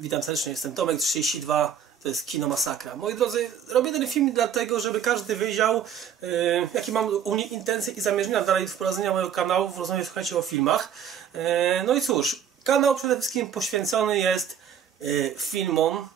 Witam serdecznie, jestem Tomek32, to jest Kino Masakra. Moi drodzy, robię ten film dlatego, żeby każdy wiedział, yy, jakie mam u mnie intencje i zamierzenia dalej wprowadzenia mojego kanału w rozmowie słuchajcie o filmach. Yy, no i cóż, kanał przede wszystkim poświęcony jest yy, filmom,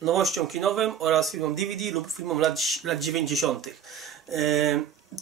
nowościom kinowym oraz filmom DVD lub filmom lat, lat 90. Yy,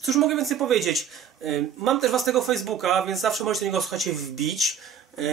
cóż mogę więcej powiedzieć? Yy, mam też własnego Facebooka, więc zawsze możecie do niego słuchajcie wbić. Yy,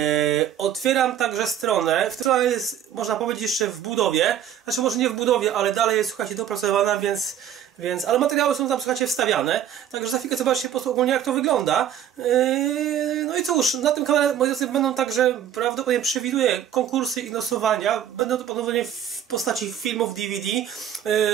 otwieram także stronę. Strona jest, można powiedzieć, jeszcze w budowie. Znaczy, może nie w budowie, ale dalej jest, słuchajcie, dopracowana, więc, więc. Ale materiały są tam, słuchajcie, wstawiane. Także za chwilkę zobaczcie po prostu ogólnie, jak to wygląda. Yy, no i cóż, na tym kanale, moi drodzy, będą także, prawdopodobnie przewiduję konkursy i losowania. Będą to ponownie w postaci filmów DVD yy,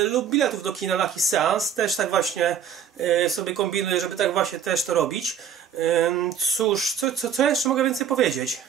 lub biletów do kina na seans. Też tak właśnie yy, sobie kombinuję, żeby tak właśnie też to robić. Cóż, co, co, co jeszcze mogę więcej powiedzieć?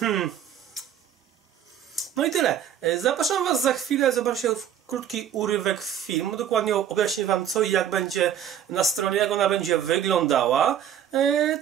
Hmm. No i tyle. Zapraszam Was za chwilę, zobaczcie krótki urywek filmu. Dokładnie objaśnię Wam co i jak będzie na stronie, jak ona będzie wyglądała.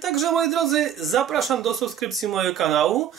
Także moi drodzy, zapraszam do subskrypcji mojego kanału.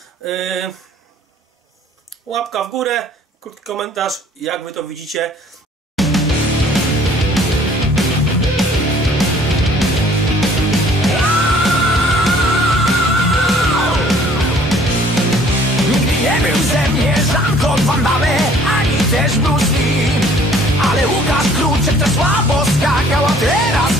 Łapka w górę, krótki komentarz, jak Wy to widzicie.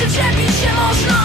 Się przyczepić się można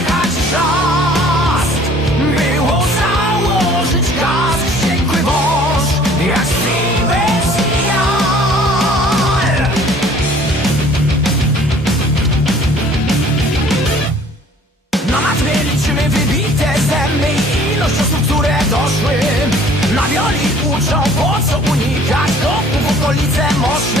stolice Moszny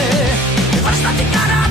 Warsztaty kara